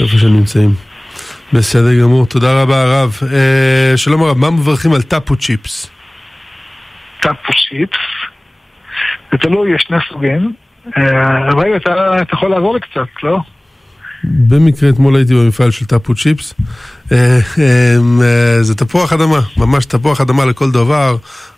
איפה שנמצאים. בסדר גמור, תודה רבה הרב. אה, שלום הרב, מה מברכים על טאפו צ'יפס? טאפו צ'יפס? זה תלוי, יש שני סוגים. אה, רגע, אתה, אתה יכול לעזור לי קצת, לא? במקרה אתמול הייתי במפעל של טאפו צ'יפס. אה, אה, זה תפוח אדמה, ממש תפוח אדמה לכל דבר.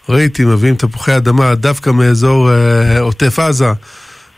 ראיתי, מביאים תפוחי אדמה דווקא מאזור אה, עוטף עזה.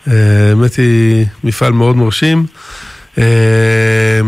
אה, האמת היא מפעל מאוד מרשים. אה,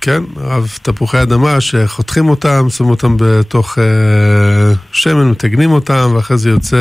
כן, רב תפוחי אדמה שחותכים אותם, שמים אותם בתוך אה, שמן, מטגנים אותם, ואחרי זה יוצא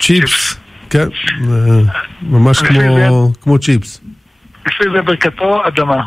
צ'יפס. כן, אה, ממש כמו, כמו צ'יפס. לפי זה ברכתו אדמה.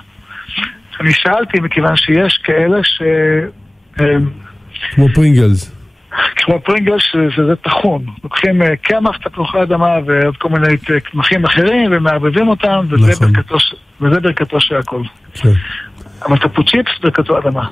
אני שאלתי מכיוון שיש כאלה ש... כמו Pringles. כמו Pringles שזה טחון. לוקחים קמח, תפוחי אדמה ועוד כל מיני קמחים אחרים ומערבבים אותם וזה, נכון. ברכתו, וזה ברכתו של הכל. כן. אבל טפו צ'יפס ברכתו אדמה.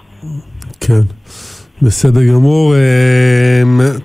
כן. בסדר גמור,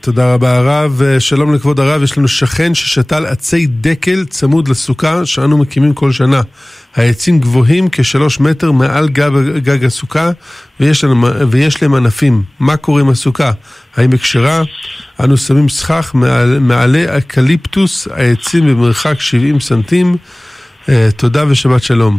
תודה רבה הרב. שלום לכבוד הרב, יש לנו שכן ששתל עצי דקל צמוד לסוכה שאנו מקימים כל שנה. העצים גבוהים כשלוש מטר מעל גג, גג הסוכה ויש, לנו, ויש להם ענפים. מה קורה עם הסוכה? האם היא כשרה? אנו שמים סכך מעל, מעלי אקליפטוס, העצים במרחק 70 סנטים. תודה ושבת שלום.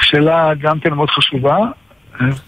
שאלה גם כן מאוד חשובה.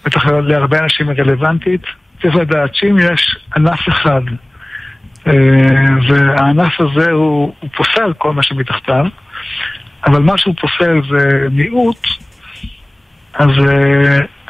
בטח להרבה אנשים רלוונטית. צריך לדעת שאם יש ענף אחד, והענף הזה הוא, הוא פוסל כל מה שמתחתיו, אבל מה שהוא פוסל זה מיעוט, אז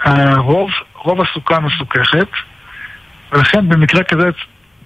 הרוב, רוב הסוכה מסוככת, ולכן במקרה כזה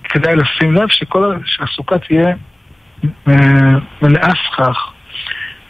כדאי לשים לב שכל, שהסוכה תהיה מלאה סכך.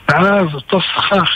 ואז אותו סכך,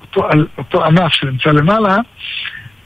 אותו, אותו ענף שנמצא למעלה,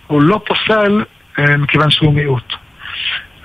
הוא לא פוסל אה, מכיוון שהוא מיעוט.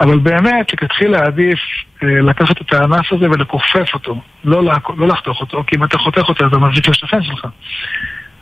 אבל באמת, לכתחילה עדיף אה, לקחת את הענף הזה ולכופף אותו, לא, לא לחתוך אותו, כי אם אתה חותך אותו אתה מזיק לשכן שלך.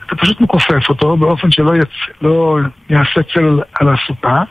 אתה פשוט מכופף אותו באופן שלא יצ... לא יעשה צל על הסוכה,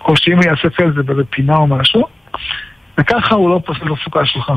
או שאם יעשה צל זה באיזה פינה או משהו, וככה הוא לא פוסל לסוכה שלך.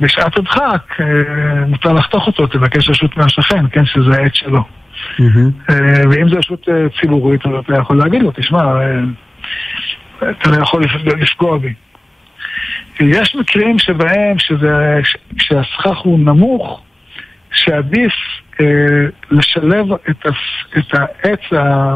בשעת הדחק, אה, מותר לחתוך אותו, תבקש רשות מהשכן, כן, שזה העץ שלו. אה, ואם זו רשות אה, ציבורית, אז אתה יכול להגיד לו, תשמע, אתה לא יכול לפגוע בי. יש מקרים שבהם, שזה, כשהסכך הוא נמוך, שעדיף אה, לשלב את, את העץ ה...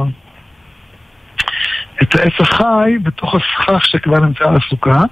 את העץ החי בתוך הסכך שכבר נמצא על הסוכה,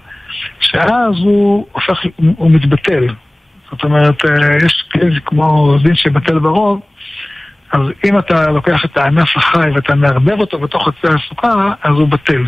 שאז הוא הופך, הוא מתבטל. זאת אומרת, אה, יש כאלה כמו דין שבטל ברוב, אז אם אתה לוקח את הענף החי ואתה מערבב אותו בתוך עצי הסוכה, אז הוא בטל.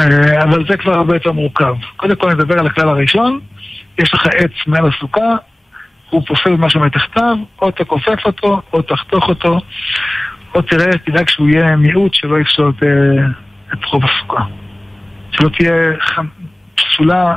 אה, אבל זה כבר הרבה יותר מורכב. קודם כל נדבר על הכלל הראשון, יש לך עץ מעל הסוכה, הוא פוסל משהו מתחתיו, או תכופף אותו, או תחתוך אותו, או תראה, תדאג שהוא יהיה מיעוט שלא יפסול את, אה, את רוב הסוכה. שלא תהיה פסולה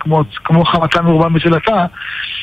כמו, כמו חמתה מרובה מתחילתה,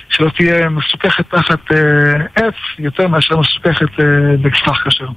שלא תהיה מסוככת תחת אה, עץ יותר מאשר מסוככת אה, בכפר כשר.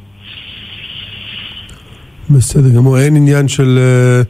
בסדר גמור, אין עניין של אה,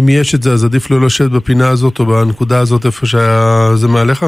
אם יש את זה אז עדיף לא לשבת בפינה הזאת או בנקודה הזאת איפה שזה מעליך?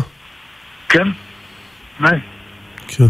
כן. כן.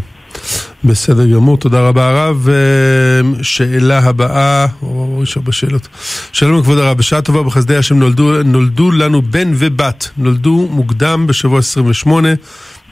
בסדר גמור, תודה רבה הרב. אה, שאלה הבאה, או יש הרבה שאלות. שלום כבוד הרב, בשעה טובה בחסדי השם נולדו, נולדו לנו בן ובת, נולדו מוקדם בשבוע 28,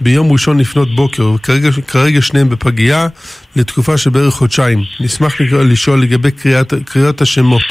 ביום ראשון לפנות בוקר, וכרגע שניהם בפגייה לתקופה של בערך חודשיים. נשמח לשאול לגבי קריאת, קריאות השמות.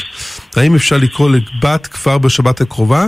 האם אפשר לקרוא לבת כפר בשבת הקרובה?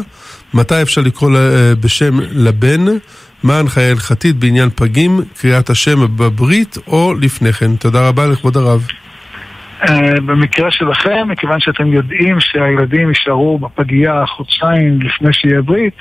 מתי אפשר לקרוא אה, בשם לבן? מה ההנחיה ההלכתית בעניין פגים, קריאת השם בברית או לפני כן? תודה רבה לכבוד הרב. Uh, במקרה שלכם, מכיוון שאתם יודעים שהילדים יישארו בפגייה חודשיים לפני שיהיה ברית,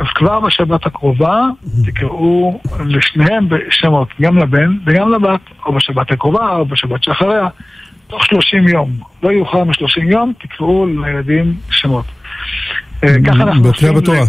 אז כבר בשבת הקרובה תקראו לשניהם בשמות, גם לבן וגם לבת, או בשבת הקרובה או בשבת שאחריה, תוך 30 יום. לא יאוחר מ-30 יום, תקראו לילדים שמות. Uh, ככה אנחנו עושים... בתורה.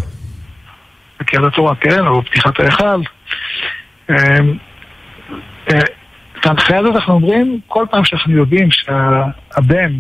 בקריאת התורה, כן, או פתיחת ההיכל. אמ, אה, את ההנחיה הזאת אנחנו אומרים כל פעם שאנחנו יודעים שהבן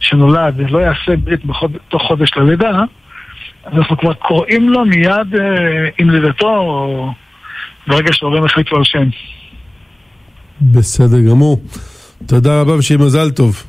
שנולד לא יעשה ברית. תוך חודש ללידה, אנחנו כבר קוראים לו מיד אה, עם לידתו, או ברגע שההורים החליטו על שם. בסדר גמור. תודה רבה ושיהיה מזל טוב.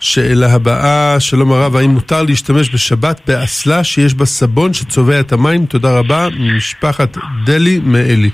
שאלה הבאה, שלום הרב, האם מותר להשתמש בשבת באסלה שיש בה סבון שצובע את המים? תודה רבה, ממשפחת דלי מאלי.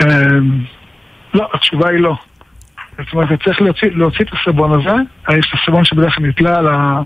אמ, לא, התשובה היא לא. זאת אומרת, צריך להוציא, להוציא את הסבון הזה, יש את הסבון שבדרך כלל נתלה על ה...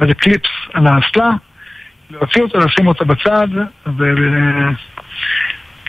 איזה קליפס על האסלה, להוציא אותו, לשים אותו בצד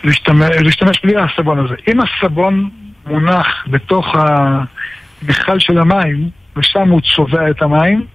ולהשתמש בלי הסבון הזה. אם הסבון מונח בתוך המכל של המים, ושם הוא צובע את המים.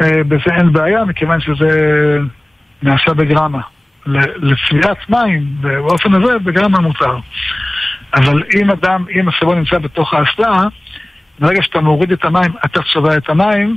אה, בזה אין בעיה, מכיוון שזה נעשה בגרמה. לצביעת מים, באופן הזה, בגרמה מותר. אבל אם אדם, אם הסבון נמצא בתוך האסלה, ברגע שאתה מוריד את המים, אתה צובע את המים,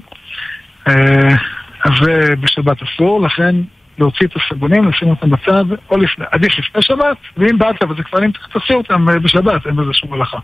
אה, אז בשבת אסור, לכן להוציא את הסבונים, לשים אותם בצד, או לפני, עדיף לפני שבת, ואם באת וזה כבר אם תעשי אותם אה, בשבת, אין בזה שום מלאכה.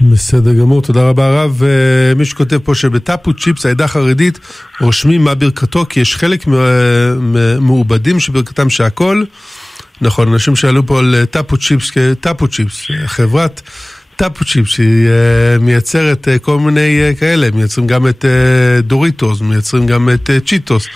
בסדר גמור, תודה רבה הרב. אה, מי שכותב פה שבטאפו צ'יפס העדה החרדית רושמים מה ברכתו כי יש חלק מעובדים שברכתם שהכל. נכון, אנשים שאלו פה על טאפו צ'יפס, טאפו צ'יפס, חברת טאפו צ'יפס, היא אה, מייצרת אה, כל מיני כאלה, מייצרים גם את דוריטוס, מייצרים גם את צ'יטוס.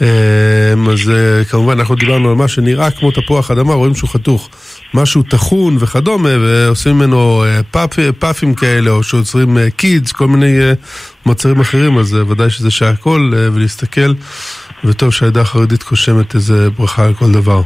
אז כמובן אנחנו דיברנו על מה שנראה כמו תפוח אדמה, רואים שהוא חתוך. משהו טחון וכדומה, ועושים ממנו אה, פאפ, פאפים כאלה, או שיוצרים קידס, אה, כל מיני אה, מוצרים אחרים, אז ודאי שזה שהכל, ולהסתכל, וטוב שהעדה החרדית קושמת איזה ברכה על כל דבר.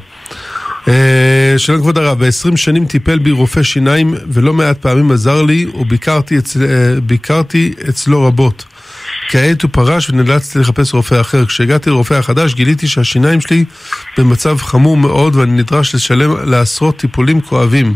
שלום כבוד הרב, ב-20 שנים טיפל בי רופא שיניים ולא מעט פעמים עזר לי וביקרתי אצל, אצלו רבות. כעת הוא פרש ונאלצתי לחפש רופא אחר. כשהגעתי לרופא החדש גיליתי שהשיניים שלי במצב חמור מאוד ואני נדרש לשלם לעשרות טיפולים כואבים.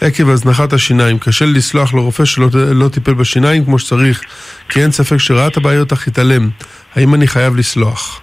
עקב הזנחת השיניים. קשה לסלוח לרופא שלא לא טיפל בשיניים כמו שצריך, כי אין ספק שראה את הבעיות אך התעלם. האם אני חייב לסלוח?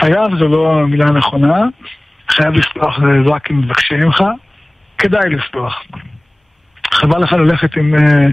חייב זו לא המילה נכונה, חייב לסלוח זה רק אם מבקשים ממך, כדאי לסלוח. חבל לך ללכת עם אה,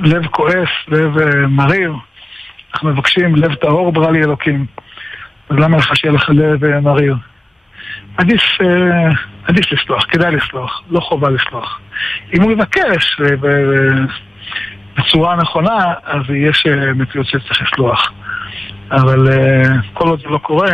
לב כועס, לב אה, מריר. אנחנו מבקשים לב טהור ברא לי אלוקים. אז למה לך שיהיה לך לב אה, מריר? עדיף, אה, עדיף לסלוח, כדאי לסלוח, לא חובה לסלוח. אם הוא יבקש אה, בצורה נכונה, אז יש אה, מציאות שצריך לסלוח. אבל אה, כל עוד זה לא קורה,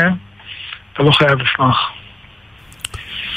אתה לא חייב לסלוח.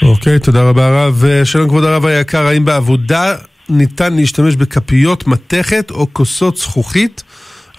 אוקיי, תודה רבה הרב. אה, שלום כבוד הרב היקר, האם בעבודה ניתן להשתמש בכפיות מתכת או כוסות זכוכית?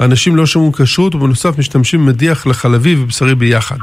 אנשים לא שמעו כשרות ובנוסף משתמשים במדיח לחלבי ובשרי ביחד.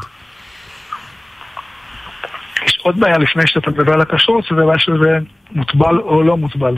יש עוד בעיה לפני שאתה מדבר על הכשרות, שזה בעיה שזה מוטבל או לא מוטבל.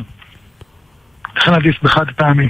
לכן עדיף בחד פעמי.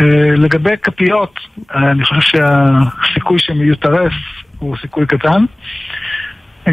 אה, לגבי כפיות, אה, אני חושב שהסיכוי שהן יהיו טרף הוא סיכוי קטן.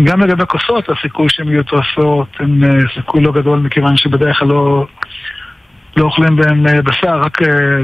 גם לגבי כוסות, הסיכוי שהן יהיו טרפות הם אה, סיכוי לא גדול, מכיוון שבדרך כלל לא, לא אוכלים בהן בשר, רק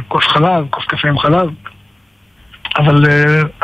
כוס חלב, כוס קפה עם חלב. אבל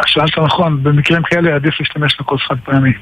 שאלת נכון, במקרים כאלה עדיף להשתמש בכוס חד פעמי.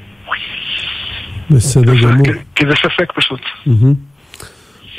בסדר גמור. כי- זה ספק פשוט. מהמם.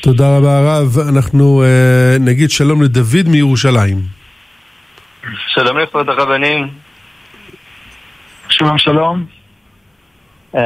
תודה רבה הרב. אנחנו אה, נגיד שלום לדוד מירושלים. שלום לכבוד הרבנים. שלום שלום. אמ,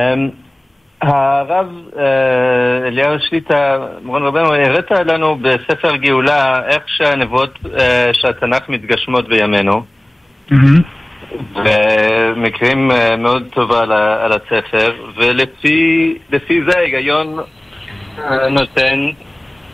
הרב אה, אליהו שליטה, מורן רבנו, הראת לנו בספר גאולה איך שהנבואות אה, של התנ"ך מתגשמות בימינו, מהמם. ומקרים אה, מאוד טובה על, הספר, ולפי לפי זה ההיגיון נותן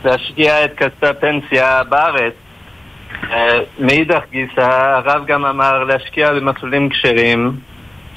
להשקיע את כספי הפנסיה בארץ. אה, מאידך גיסא, הרב גם אמר להשקיע במסלולים כשרים,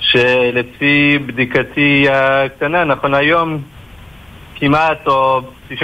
שלפי בדיקתי הקטנה, נכון היום, כמעט או 99%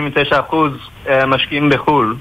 אה, משקיעים בחו"ל.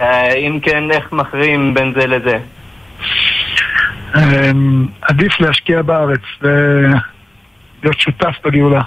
אה, אם כן, איך מכריעים בין זה לזה? אמ, עדיף להשקיע בארץ ולהיות שותף בגאולה.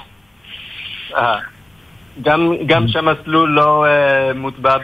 גם, גם שהמסלול לא אה, מוטבע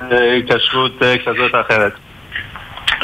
בכשרות אה, כזאת או אחרת.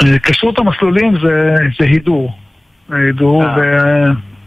אה, כשרות המסלולים זה, זה הידור. הידור אה.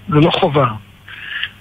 וזה לא חובה.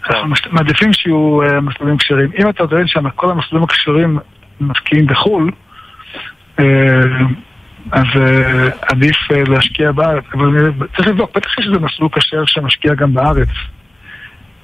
אנחנו מעדיפים שיהיו מסלולים כשרים. אם אתה טוען שכל המסלולים הכשרים משקיעים בחו"ל, אז עדיף להשקיע בארץ. אבל צריך לבדוק, בטח יש איזה מסלול כשר שמשקיע גם בארץ.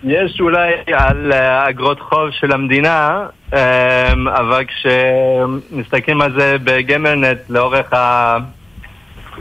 יש אולי על אה, אגרות חוב של המדינה, אה, אבל כשמסתכלים על זה בגמלנט לאורך ה...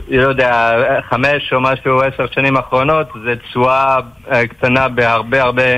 לא יודע, חמש או משהו, עשר שנים האחרונות, זה תשואה אה, קטנה בהרבה הרבה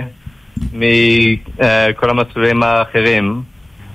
מכל המסלולים האחרים.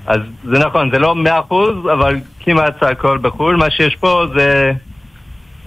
אז זה נכון, זה לא מאה אחוז, אבל כמעט הכל בחו"ל. מה שיש פה זה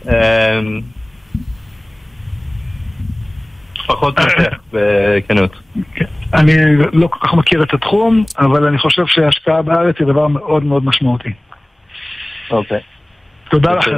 אה, פחות מותח, בכנות. אני לא כל כך מכיר את התחום, אבל אני חושב שהשקעה בארץ היא דבר מאוד מאוד משמעותי. אוקיי. תודה לכם.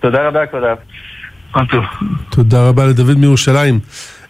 תודה רבה, כבוד. תודה רבה לדוד מירושלים.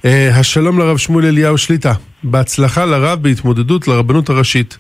אה, השלום לרב שמואל אליהו שליטה. בהצלחה לרב בהתמודדות לרבנות הראשית.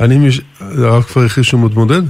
אני מש... הרב כבר הכריז שהוא מתמודד?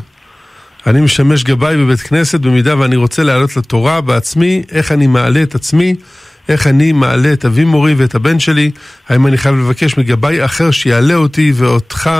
אני משמש גבאי בבית כנסת במידה ואני רוצה לעלות לתורה בעצמי, איך אני מעלה את עצמי, איך אני מעלה את אבי מורי ואת הבן שלי, האם אני חייב לבקש מגבאי אחר שיעלה אותי ואותך,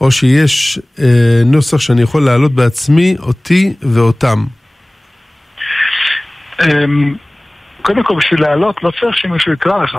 או שיש אה, נוסח שאני יכול להעלות בעצמי, אותי ואותם. אמ, קודם כל, בשביל לעלות, לא צריך שמישהו יקרא לך.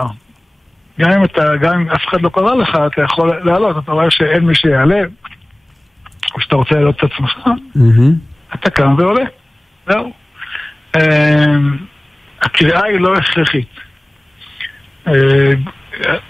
גם אם אתה, גם אם אף אחד לא קרא לך, אתה יכול לעלות, אתה רואה שאין מי שיעלה, או שאתה רוצה לעלות את עצמך, מהמם. אתה קם ועולה. זהו. הקריאה היא לא הכרחית. אמ,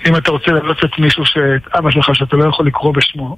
אם אתה רוצה להעלות את מישהו, ש- את אבא שלך, שאתה לא יכול לקרוא בשמו,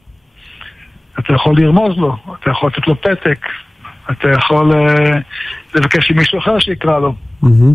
אתה יכול לרמוז לו, אתה יכול לתת לו פתק, אתה יכול אה, לבקש ממישהו אחר שיקרא לו.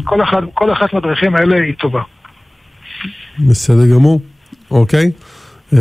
כל, אחד, כל אחת מהדרכים האלה היא טובה. בסדר גמור, אוקיי. אה,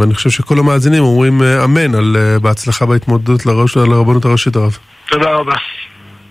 ואני חושב שכל המאזינים אומרים אה, אמן על אה, בהצלחה בהתמודדות לראש- לרבנות הראשית הרב. תודה רבה.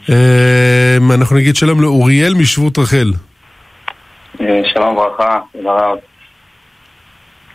אה, אנחנו נגיד שלום לאוריאל משבות רחל. אה, שלום וברכה, תודה רב.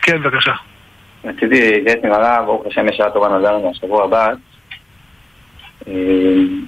כן, בבקשה. רציתי להתייעץ עם הרב, ברוך השם יש שעה טובה נודע לנו השבוע הבא.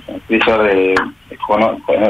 רציתי לשאול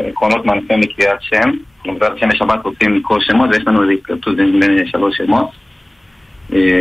עקרונות מנחים לקריאת שם. בעזרת שם בשבת רוצים לקרוא שמות ויש לנו איזה התקלטות בין שלוש שמות.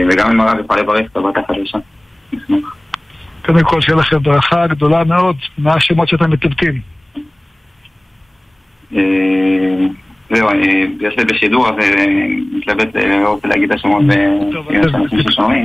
וגם אם הרב יוכל לברך את הבת החדשה. נשמח. קודם כל, שיהיה לכם ברכה גדולה מאוד. מה השמות שאתם מתלבטים? זהו, יש לי בשידור, אז מתלבט לא רוצה להגיד את השמות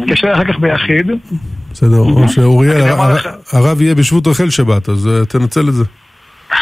קשה אחר כך ביחיד. בסדר, או שאוריאל, הרב יהיה בשבות רחל שבת, אז תנצל את זה.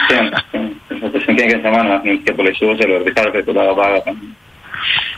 כן, כן, כן, כן, שמענו, אנחנו נזכה פה לשיעור שלו, בכלל תודה רבה לכם.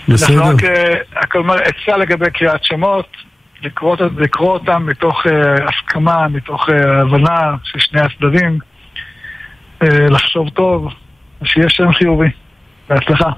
אנחנו רק אומר עצה לגבי קריאת שמות, לקרוא אותם מתוך הסכמה, מתוך הבנה של שני הצדדים, לחשוב טוב, שיהיה שם חיובי. בהצלחה.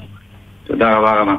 תודה רבה רבה.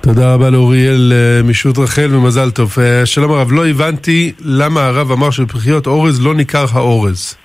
תודה רבה לאוריאל משות רחל ומזל טוב. שלום הרב, לא הבנתי למה הרב אמר שבפחיות אורז לא ניכר האורז.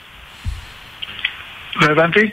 לא הבנתי?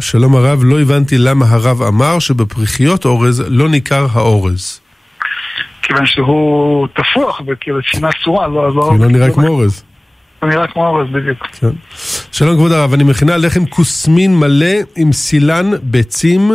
שלום הרב, לא הבנתי למה הרב אמר שבפריחיות אורז לא ניכר האורז. כיוון שהוא תפוח וכאילו שינה צורה, לא... לא נראה כמו אורז. הוא נראה כמו אורז בדיוק. כן. שלום כבוד הרב, אני מכינה לחם כוסמין מלא עם סילן ביצים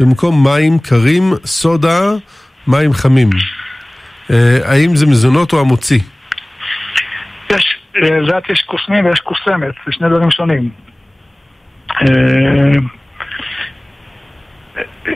במקום מים קרים, סודה, מים חמים. האם זה מזונות או המוציא? יש, לדעת יש כוסמין ויש כוסמת, זה שני דברים שונים.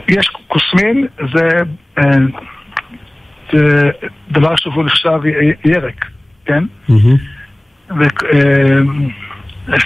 יש כוסמין, זה דבר שהוא נחשב ירק, כן?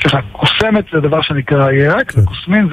סליחה, קוסמת זה דבר שנקרא ירק, וקוסמין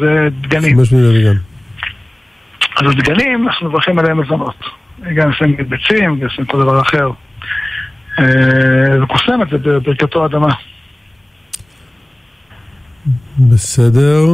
זה דגנים. אז הדגנים, אנחנו מברכים עליהם מזונות. גם לפעמים ביצים, גם לפעמים כל דבר אחר. וקוסמת זה בברכתו אדמה. בסדר.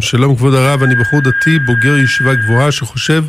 שלום כבוד הרב, אני בחור דתי, בוגר ישיבה גבוהה שחושב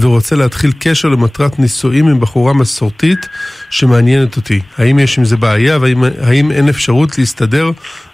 ורוצה להתחיל קשר למטרת נישואים עם בחורה מסורתית שמעניינת אותי. האם יש עם זה בעיה והאם אין אפשרות להסתדר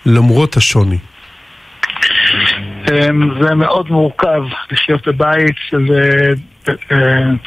למרות השוני? זה מאוד מורכב לחיות בבית של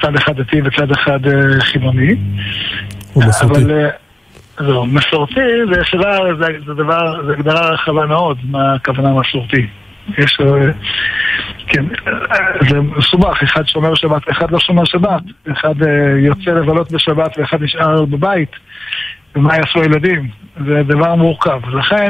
צד אחד דתי וצד אחד חילוני. או מסורתי. זהו, מסורתי זה שאלה, זה דבר, זה הגדרה רחבה מאוד, מה הכוונה מסורתי. יש, כן, זה מסובך, אחד שומר שבת, אחד לא שומר שבת, אחד יוצא לבלות בשבת ואחד נשאר בבית, ומה יעשו הילדים? זה דבר מורכב. לכן,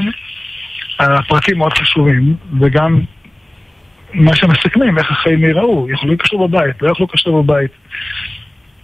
הפרטים מאוד חשובים, וגם מה שמסכמים, איך החיים ייראו, יכולו לקשור בבית, לא יכולו לקשור בבית.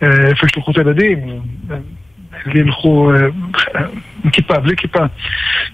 איפה ישלחו את הילדים, ילכו עם כיפה, בלי כיפה.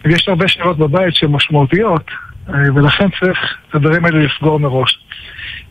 ויש הרבה שאלות בבית שהן משמעותיות, ולכן צריך את הדברים האלה לסגור מראש.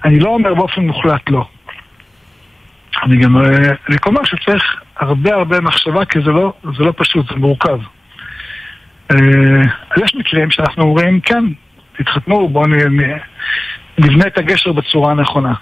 אני לא אומר באופן מוחלט לא. אני גם, אני אומר שצריך הרבה הרבה מחשבה, כי זה לא, זה לא פשוט, זה מורכב. יש מקרים שאנחנו אומרים, כן, תתחתנו, בואו נבנה את הגשר בצורה הנכונה.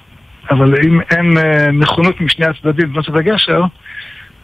אבל אם אין נכונות משני הצדדים לבנות את הגשר,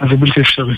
אז זה בלתי אפשרי.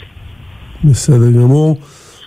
בסדר גמור.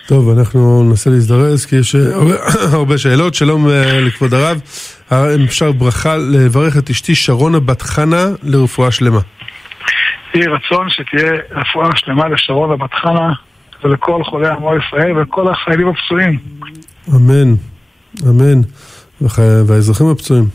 טוב, אנחנו ננסה להזדרז כי יש הרבה, הרבה שאלות. שלום לכבוד הרב. אם אפשר ברכה לברך את אשתי שרונה בת חנה לרפואה שלמה. יהי רצון שתהיה רפואה שלמה לשרונה בת חנה ולכל חולי עמו ישראל ולכל החיילים הפצועים. אמן, אמן. והאזרחים הפצועים.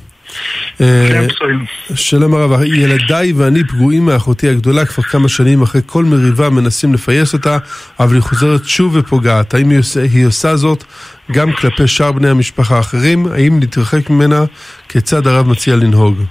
שלום הרב, ילדיי ואני פגועים מאחותי הגדולה כבר כמה שנים אחרי כל מריבה מנסים לפייס אותה, אבל היא חוזרת שוב ופוגעת. האם היא עושה זאת גם כלפי שאר בני המשפחה האחרים? האם נתרחק ממנה? כיצד הרב מציע לנהוג?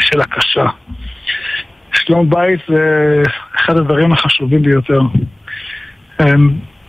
שאלה קשה. שלום בית זה אחד הדברים החשובים ביותר.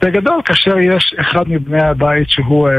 בגדול, כאשר יש אחד מבני הבית שהוא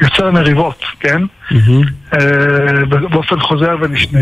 יוצר מריבות, כן? באופן חוזר ונשנה.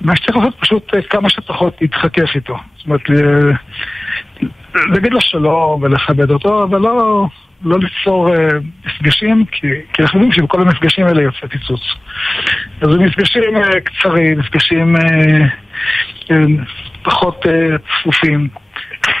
מה שצריך לעשות פשוט כמה שפחות להתחכך איתו. זאת אומרת, להגיד לו שלום ולכבד אותו, אבל לא, לא ליצור מפגשים, כי, כי אנחנו יודעים שבכל המפגשים האלה יוצא פיצוץ. אז זה מפגשים קצרים, מפגשים פחות צפופים.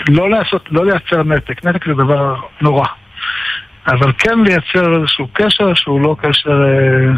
לא לעשות, לא לייצר נתק, נתק זה דבר נורא. אבל כן לייצר איזשהו קשר שהוא לא קשר אה,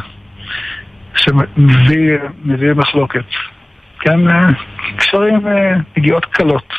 שמביא מחלוקת. כן, אה, קשרים, אה, נגיעות קלות.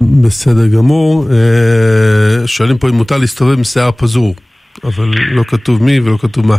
בסדר גמור. שואלים פה אם מותר להסתובב עם שיער פזור, אבל לא כתוב מי ולא כתוב מה.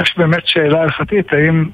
יש באמת שאלה הלכתית, האם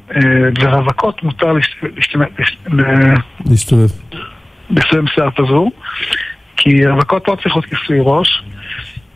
לרווקות מותר להסתובב. לסיים שיער פזור, כי רווקות לא צריכות כיסוי ראש,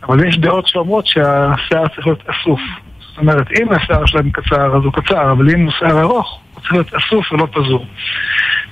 אבל יש דעות שאומרות שהשיער צריך להיות אסוף. זאת אומרת, אם השיער שלהם קצר, אז הוא קצר, אבל אם הוא שיער ארוך, הוא צריך להיות אסוף ולא פזור.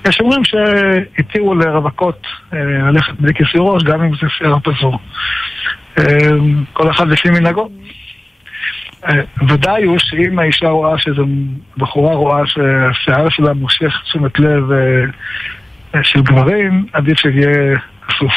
יש אומרים שהתירו לרווקות אה, ללכת בלי כיסוי ראש, גם אם זה שיער פזור. אה, כל אחד לפי מנהגו. אה, ודאי הוא שאם האישה רואה שזו בחורה רואה שהשיער שלה מושך תשומת לב של גברים, עדיף שיהיה אסוף.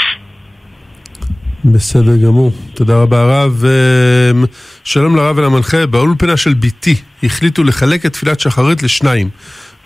בסדר גמור, תודה רבה הרב. אמ, שלום לרב ולמנחה, באולפנה של ביתי החליטו לחלק את תפילת שחרית לשניים.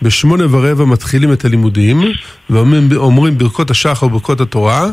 בשמונה ורבע מתחילים את הלימודים, ואומרים אומרים ברכות השחר וברכות התורה,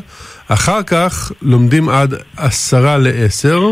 אחר כך לומדים עד עשרה לעשר,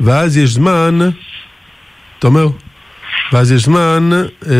ואז יש זמן, תומר, ואז יש זמן, אה,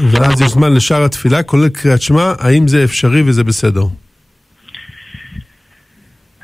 ואז יש זמן לשאר התפילה, כולל קריאת שמע, האם זה אפשרי וזה בסדר?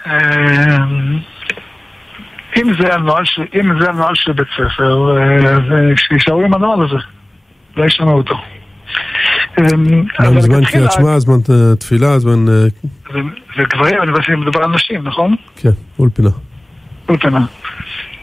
אה, אם זה הנוהל של, אם זה הנוהל של בית ספר, אה, שישארו עם הנוהל הזה, לא ישנו אותו. אה, גם זמן קריאת שמע, זמן תפילה, זמן... זה- גברים, אני מדבר על נשים, נכון? כן, אולפנה. אולפנה.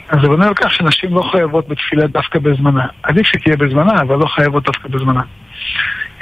אז זה בונה על כך שנשים לא חייבות בתפילה דווקא בזמנה. עדיף שתהיה בזמנה, אבל לא חייבות דווקא בזמנה.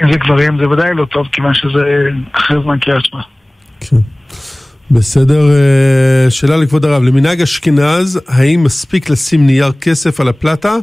אם זה גברים, זה ודאי לא טוב, כיוון שזה אחרי זמן קריאת שמע. כן. בסדר, אה, שאלה לכבוד הרב, למנהג אשכנז, האם מספיק לשים נייר כסף על הפלטה,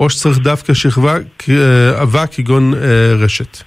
או שצריך דווקא שכבה אה, עבה כגון אה, רשת?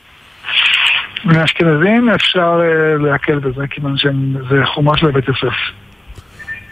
מהאשכנזים אפשר אה, להקל בזה, כיוון שזה חומש לבית יוסף.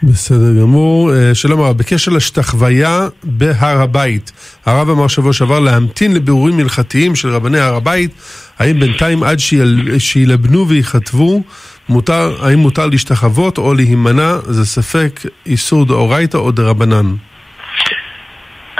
בסדר גמור. אה, שלום הרב, בקשר לשתחוויה בהר הבית, הרב אמר שבוע שעבר להמתין לבירורים הלכתיים של רבני הר הבית, האם בינתיים עד שיל... שילבנו וייכתבו, מותר, האם מותר להשתחוות או להימנע, זה ספק איסור דאורייתא או דרבנן.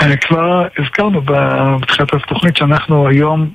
אה, כבר הזכרנו בתחילת התוכנית שאנחנו היום,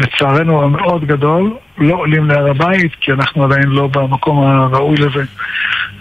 לצערנו המאוד גדול, לא עולים להר הבית, כי אנחנו עדיין לא במקום הראוי לזה.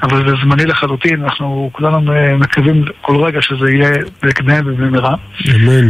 אבל זה זמני לחלוטין, אנחנו כולנו מקווים כל רגע שזה יהיה בהקדם ובמהרה. אמן.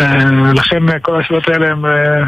אה, לכן אה, כל השאלות האלה הן אה,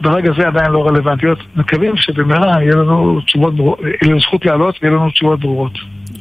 ברגע זה עדיין לא רלוונטיות. מקווים שבמהרה יהיה לנו תשובות ברורות, יהיה לנו זכות לעלות ויהיה לנו תשובות ברורות.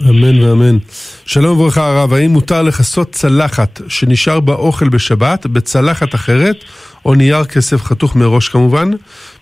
אמן ואמן. שלום וברכה הרב, האם מותר לכסות צלחת שנשאר בה אוכל בשבת בצלחת אחרת, או נייר כסף חתוך מראש כמובן,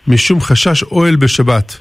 משום חשש אוהל בשבת?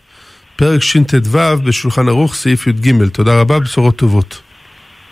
פרק שט"ו בשולחן ערוך, סעיף י"ג. תודה רבה, בשורות טובות.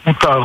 מותר.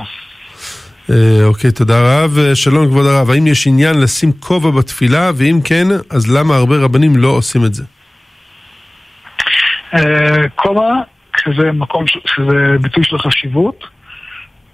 אה, אוקיי, תודה רב. אה, שלום כבוד הרב, האם יש עניין לשים כובע בתפילה, ואם כן, אז למה הרבה רבנים לא עושים את זה? אה, כובע, שזה מקום, ש- שזה ביטוי של חשיבות,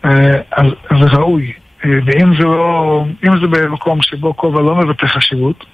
אה, אז זה ראוי. ואם זה לא, אם זה במקום שבו כובע לא מבטא חשיבות,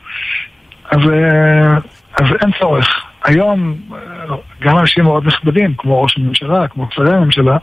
אז, אה, אז אין צורך. היום אה, גם אנשים מאוד נכבדים, כמו ראש הממשלה, כמו שרי הממשלה,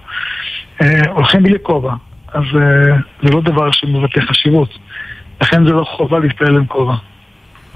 אה, הולכים בלי כובע. אז זה לא דבר שמבטא חשיבות. לכן זה לא חובה להתפלל עם כובע.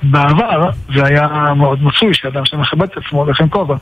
בעבר זה היה מאוד מצוי שאדם שמכבד את עצמו הולך עם כובע.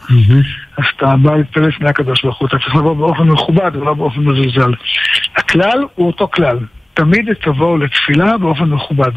אז אתה בא להתפלל לפני הקדוש ברוך הוא, אתה צריך לבוא באופן מכובד ולא באופן מזלזל. הכלל הוא אותו כלל, תמיד תבואו לתפילה באופן מכובד.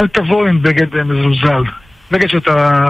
אל תבואו עם בגד אה, מזולזל. בגד שאתה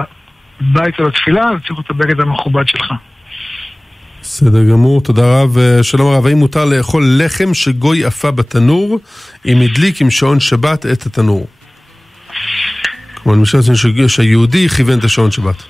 בא איתו לתפילה, זה צריך להיות הבגד המכובד שלך. בסדר גמור, תודה רב. אה, שלום הרב, האם מותר לאכול לחם שגוי עפה בתנור, אם הדליק עם שעון שבת את התנור? כלומר, למשל שהיהודי כיוון את השעון שבת.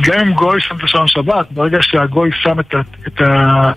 גם אם גוי שם את השעון שבת, ברגע שהגוי שם את, ה, את, ה,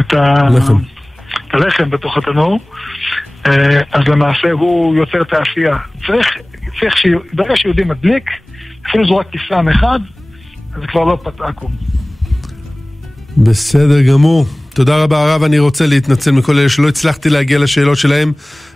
את, ה, לחם. את הלחם בתוך התנור, אה, אז למעשה הוא יוצר תעשייה. צריך, צריך ש... ברגע שיהודי מדליק, אפילו זו רק כיסם אחד, אז כבר לא פת עכו"ם. בסדר גמור. תודה רבה הרב, אני רוצה להתנצל מכל אלה שלא הצלחתי להגיע לשאלות שלהם.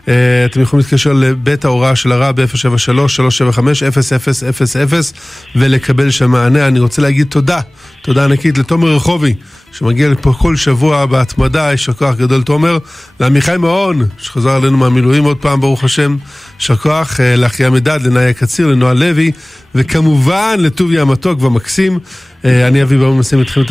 אה, אתם יכולים להתקשר לבית ההוראה של הרב ב-073-375-0000 ולקבל שם מענה. אני רוצה להגיד תודה, תודה ענקית לתומר רחובי, שמגיע לפה כל שבוע בהתמדה, יישר כוח גדול תומר, לעמיחי מעון, שחזר אלינו מהמילואים עוד פעם, ברוך השם, יישר כוח, אה, לאחיה מדד, לנאיה קציר, לנועה לוי, וכמובן לטוביה המתוק והמקסים. אה, אני אבי ברמן מסיים איתכם את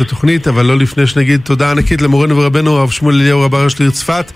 התוכנית, אבל לא לפני שנגיד תודה ענקית למורנו ורבנו, הרב שמואל אליהו רב הראש לעיר צפת,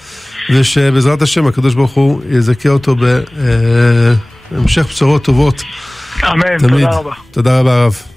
ושבעזרת השם הקדוש ברוך הוא יזכה אותו בהמשך בשורות טובות. אמן, תמיד. תודה רבה. תודה רבה הרב.